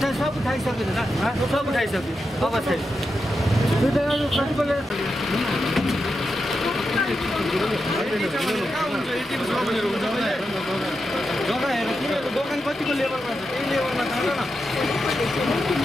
उठाइ सब उठाइसक्यो दादा सब उठाइसक्यो अब छैन जग्गा हेरेर दोकान कतिको लेभलमा छ त्यही लेभलमा छ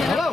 हेलो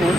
एउटा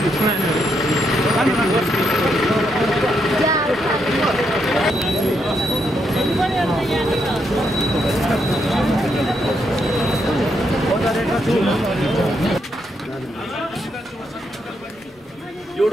यो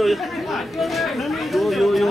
यो यो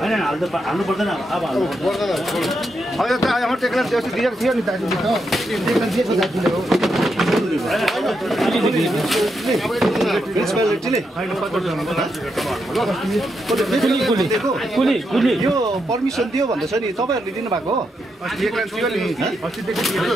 होइन हाल्नु हाल्नु पर्दैन अब हाल्नु पर्दैन। अब त्यो अस्ति दिएको थियो नि दाजु टेक्ला दिएको दाजुले हो म्युनिसिपालिटीले कुली कुली। यो पर्मिसन दियो भन्दैछ नि तपाईँहरूले दिनुभएको हो?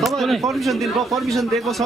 तपाईँहरूले पर्मिसन दिनुभयो पर्मिसन दिएको छ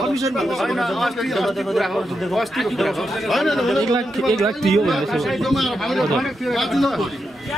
पर्मिसन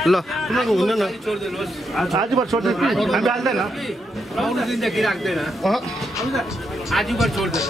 ल उनीहरूको हुन्न न। आजबाट छोड्दै हामी हाल्दैन। दिनदेखि राख्दैन आजबाट छोड्दैन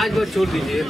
आज बस छोड़ दीजिए।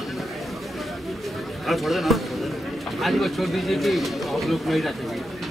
आज बस छोड़ दीजिए कि आप लोग नहीं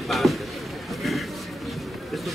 बाहर से। यस्तो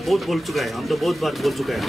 बहुत बोल चुका है हम तो बहुत बार बोल चुका है।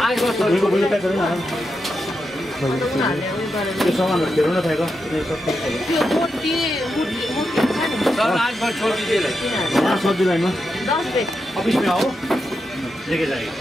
आज बस त्यो सामानहरू खेल्नु नथाएको त्यो सब प्याक गरेको। सर आज बस छोड़ दीजिए वहाँ सब्जी लाइनमा दस बजे ऑफिस में आओ लेके जाएगा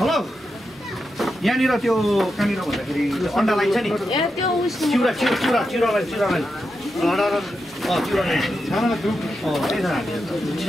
हेलो यहाँनिर त्यो कहाँनिर भन्दाखेरि अन्डा लाइन छ नि चिउरा चिउ चिउरा चिउरा लाइन चिउरा लाइन चिउरा लाइन सानो ग्रुप त्यही छ।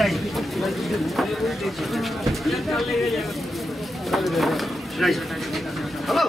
हेलो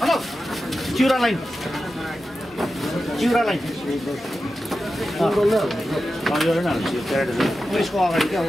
हेलो चिउरा लाइन चिउरा लाइन। पुलिसको अगाडि क्या।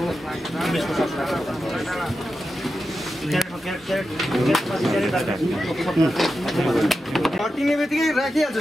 क्यारेटमा क्यारेट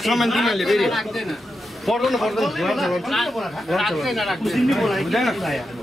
सामान तिमीहरूले फेरि पर्दैन?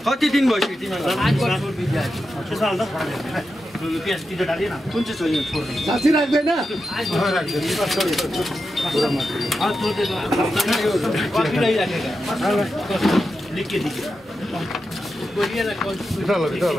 कति दिन भइसक्यो राख्दैन?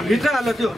भित्र त्यो।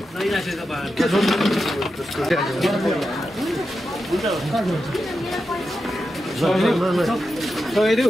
बाहर सघाइदिउ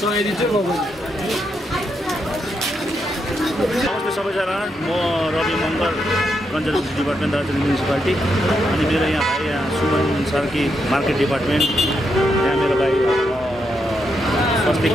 सघाइदिन्छु नमस्ते सबैजना म Ravi Mangar conservation department Darjeeling municipality अनि मेरो यहाँ भाइ यहाँ सुमन सार्की मार्केट डिपार्टमेन्ट यहाँ मेरो भाइ स्वस्तिक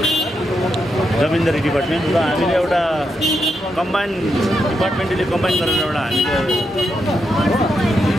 जमिनदारी डिपार्टमेन्ट। र हामीले एउटा कम्बाइन डिपार्टमेन्टले कम्बाइन गरेर एउटा हामीले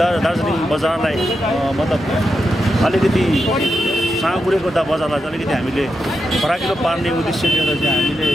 दा दार्जिलिङ बजारलाई मतलब अलिकति साँगुडेको दा बजारलाई चाहिँ अलिकति हामीले फराकिलो पार्ने उद्देश्य लिएर चाहिँ हामीले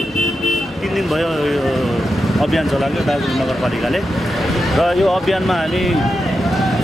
तिन दिन भयो यो अभियान चलाएको दार्जिलिङ नगरपालिकाले। र यो अभियानमा हामी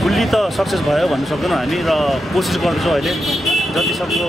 फुल्ली त सक्सेस भयो भन्नु सक्दैनौँ हामी र कोसिस गर्दैछौँ अहिले। जति सक्दो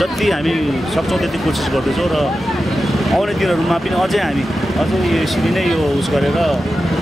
जति हामी सक्छौँ त्यति कोसिस गर्दैछौँ र आउने दिनहरूमा पनि अझै हामी अझै यसरी नै यो उस गरेर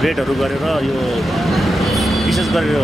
रेटहरू गरेर यो विशेष गरेर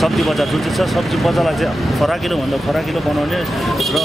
सब्जी बजार जुन चाहिँ छ सब्जी बजारलाई चाहिँ फराकिलोभन्दा फराकिलो बनाउने र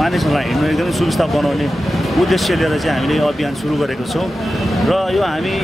मानिसहरूलाई हिँड्नु एकदमै सुविस्ता बनाउने उद्देश्य लिएर चाहिँ हामीले यो अभियान सुरु गरेको छौँ। र यो हामी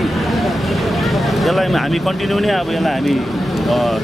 यसलाई हामी कन्टिन्यू नै अब यसलाई हामी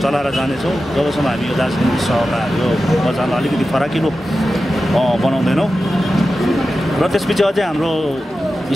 चलाएर जानेछौँ। जबसम्म हामी यो दार्जिलिङ सहरलाई यो बजारलाई अलिकति फराकिलो बनाउँदैनौँ। र त्यसपछि अझै हाम्रो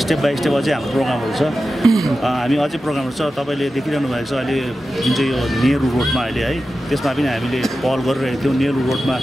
स्टेप बाई स्टेप अझै हाम्रो प्रोग्रामहरू छ। हामी अझै प्रोग्रामहरू छ। तपाईँले देखिरहनु भएको छ अहिले जुन चाहिँ यो नेहरू रोडमा अहिले है त्यसमा पनि हामीले पहल गरिरहेको थियौँ। नेहरू रोडमा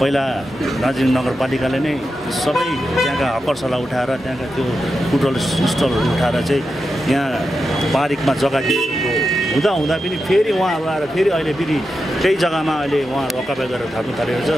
पहिला दार्जिलिङ नगरपालिकाले नै सबै त्यहाँका हकर्सलाई उठाएर त्यहाँका त्यो फुटबल स्टलहरू उठाएर चाहिँ यहाँ पार्कमा जग्गा दिएको हुँदा हुँदा पनि फेरि उहाँहरू आएर फेरि अहिले फेरि त्यही जग्गामा अहिले उहाँहरू अकापै गरेर थाप्नु थालेको छ।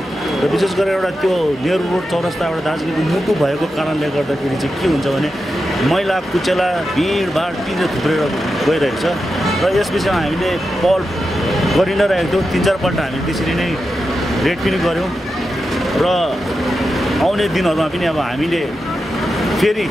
र विशेष गरेर एउटा त्यो नेहरू रोड चौरस्ता एउटा दार्जिलिङको मुटु भएको कारणले गर्दाखेरि चाहिँ के हुन्छ भने मैला कुचेला भिडभाड पिँधे थुप्रेर गइरहेको छ र यस विषयमा हामीले पहल गरि नै रहेको थियौँ। तिन चारपल्ट हामीले त्यसरी नै रेड पनि गऱ्यौँ। र आउने दिनहरूमा पनि अब हामीले फेरि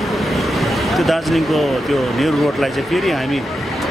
त्यो दार्जिलिङको त्यो नेहरू रोडलाई चाहिँ फेरि हामी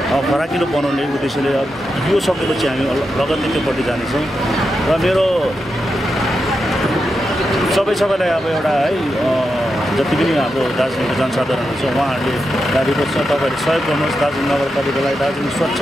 फराकिलो बनाउने उद्देश्यले अब यो सकेपछि हामी लगत्तै त्योपट्टि जानेछौँ। र मेरो सबै सबैलाई अब एउटा है जति पनि अब दार्जिलिङको जनसाधारणहरू छ उहाँहरूले दाबीको छ तपाईँहरूले सहयोग गर्नुहोस्। दार्जिलिङ नगरपालिकालाई दार्जिलिङ स्वच्छ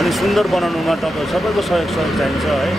अनि सुन्दर बनाउनुमा तपाईँ सबैको सहयोग सहयोग चाहिन्छ है।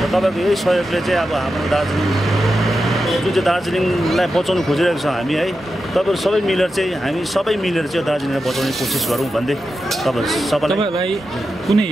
र तपाईँको यही सहयोगले चाहिँ अब हाम्रो दार्जिलिङ जुन चाहिँ दार्जिलिङलाई बचाउनु खोजिरहेको छ हामी है तपाईँहरू सबै मिलेर चाहिँ हामी सबै मिलेर चाहिँ दार्जिलिङलाई बचाउने कोसिस गरौँ भन्दै तपाईँहरू सबैलाई। तपाईँहरूलाई कुनै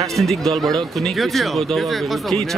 राजनीतिक दलबाट कुनै केही छ?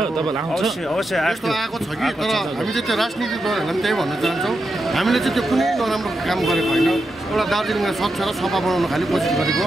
अवश्य अवश्य थियो। आएको छ कि तर हामी चाहिँ त्यो राजनीति दलहरूलाई पनि त्यही भन्न चाहन्छौँ। हामीले चाहिँ त्यो कुनै नराम्रो काम गरेको होइन। एउटा दार्जिलिङलाई स्वच्छ र सफा बनाउन खालि कोसिस गरेको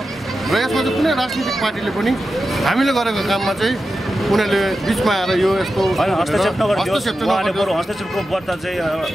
र यसमा चाहिँ कुनै राजनीतिक पार्टीले पनि हामीले गरेको काममा चाहिँ उनीहरूले बिचमा आएर यो यस्तो हस्तक्षेप चाहिँ हस्तक्षेपको बर्ता चाहिँ चाहिँ।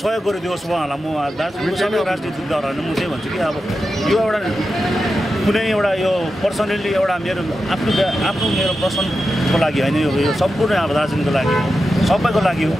सहयोग गरिदियोस् उहाँहरूलाई म दार्जिलिङको सबै राजनीतिक दलहरूलाई म त्यही भन्छु कि अब यो एउटा कुनै एउटा यो पर्सनली एउटा मेरो आफ्नो आफ्नो मेरो पर्सनको लागि होइन यो यो सम्पूर्ण अब दार्जिलिङको लागि हो सबैको लागि हो।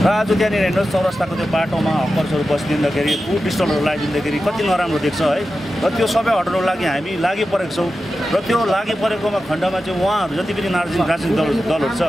र आज त्यहाँनिर हेर्नुहोस् चौरस्ताको त्यो बाटोमा हकर्सहरू बसिदिँदाखेरि फुड स्टलहरू लगाइदिँदाखेरि कति नराम्रो देख्छ है। र त्यो सबै हटाउनको लागि हामी लागि परेको छौँ। र त्यो लागि परेकोमा खण्डमा चाहिँ उहाँहरू जति पनि दार्जिलिङ राजनीतिक दल दलहरू छ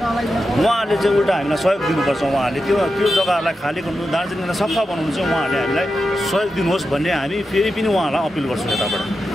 उहाँहरूले चाहिँ उल्टा हामीलाई सहयोग दिनुपर्छ उहाँहरूले। त्यो त्यो जग्गाहरूलाई खाली गर्नु दार्जिलिङलाई सफा बनाउनु चाहिँ उहाँहरूले हामीलाई सहयोग दिनुहोस् भन्ने हामी फेरि पनि उहाँहरूलाई अपिल गर्छौँ यताबाट।